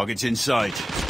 Targets in sight.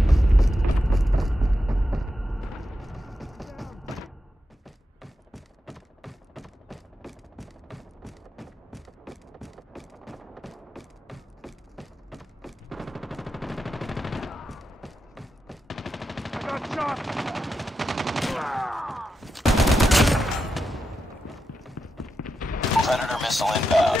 Predator missile inbound.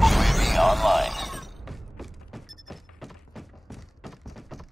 UAV online.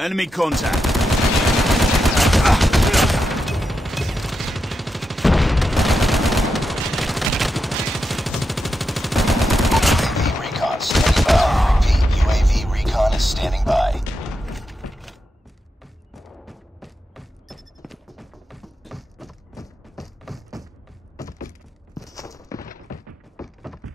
Enemy contact.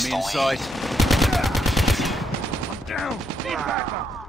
Enemy in sight. I'm down. Need backup.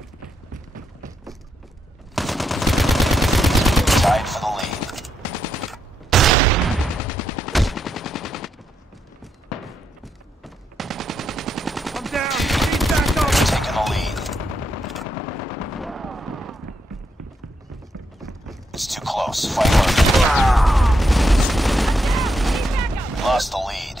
lost the lead.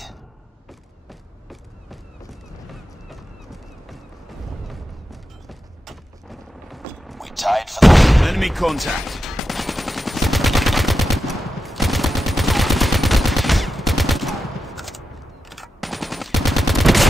We tied for the Enemy contact.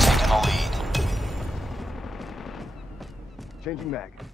Taking the lead. Changing mag.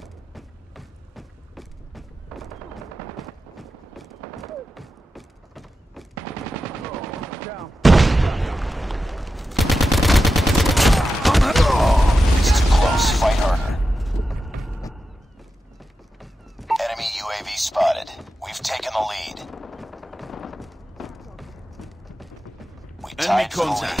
Enemy contact.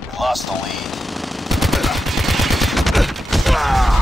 We lost the lead. Ah.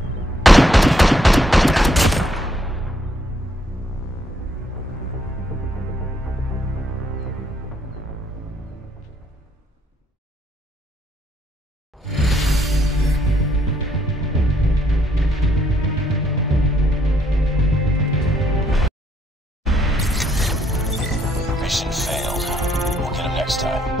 time.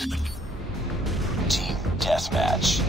Team deathmatch.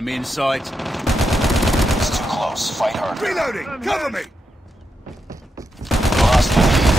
Enemy in sight. It's too close. Fight harder. Reloading! Cover me! We lost the lead.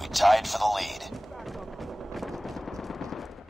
We tied for the lead.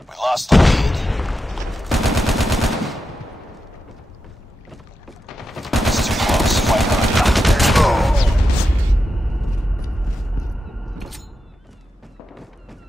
We lost the lead. It's too close. Fight harder.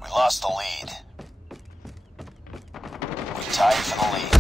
We lost the lead. We tied for the lead.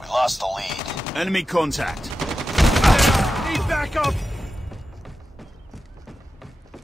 We lost the lead. Enemy contact. Need backup!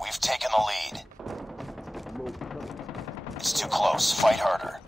We've taken the lead. It's too close. Fight harder.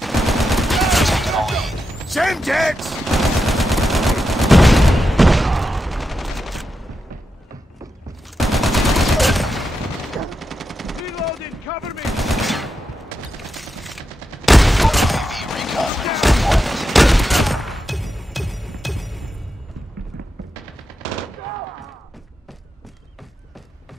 We've taken the lead. Semtex! Reloading! Cover me!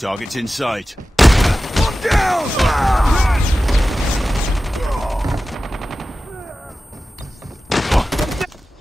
Target's in sight. One down!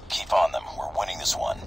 Keep on them. We're winning this one.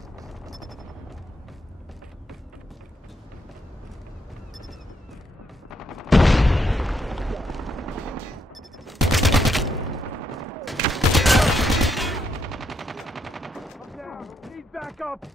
I'm down! Need backup!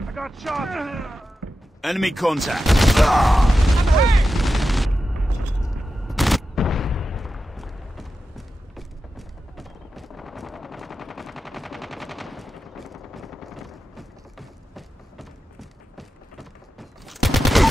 I got shot! Enemy contact. I'm hurt.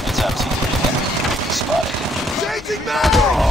It's empty. Enemy UAV spotted. Changing mag!